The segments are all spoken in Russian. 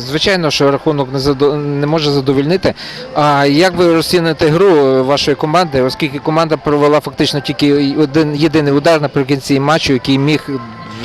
звичайно, що рахунок не, задо... не може задовільнити. А як ви розціните гру е, вашої команди, оскільки команда провела фактично тільки один єдиний удар наприкінці матчу, який міг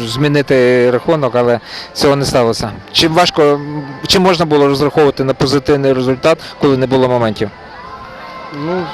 змінити рахунок, але цього не сталося. Чи важко, чи можна було розраховувати на позитивний результат, коли не було моментів? Ну,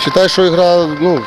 считаю, что игра, ну,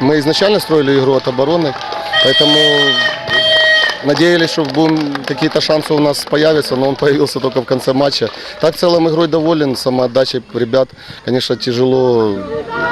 мы изначально строили игру от обороны, поэтому надеялись, что будем, какие-то шансы у нас появятся, но он появился только в конце матча. Так в целом игрой доволен, самоотдачей ребят, конечно, тяжело.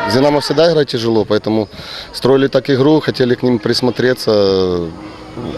С Динамо всегда играть тяжело, поэтому строили так игру, хотели к ним присмотреться,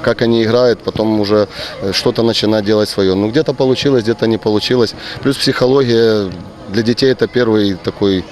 как они играют, потом уже э, что-то начинать делать свое. Ну, где-то получилось, где-то не получилось. Плюс психология для детей это первый такой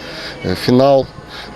э, финал,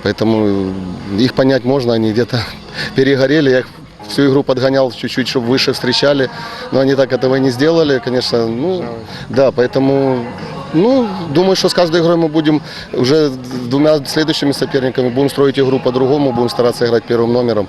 поэтому их понять можно, они где-то перегорели. Я их всю игру подгонял чуть-чуть, чтобы выше встречали, но они так этого и не сделали, конечно. Ну, да, поэтому ну, думаю, что с каждой игрой мы будем уже с двумя следующими соперниками будем строить игру по-другому, будем стараться играть первым номером.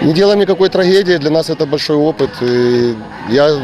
Не делаем никакой трагедии, для нас это большой опыт. И я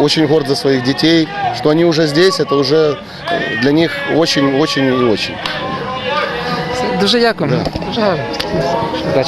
очень горд за своих детей, что они уже здесь, это уже для них очень-очень и очень. Дуже дякую. Да. Дуже гарно. Удачі.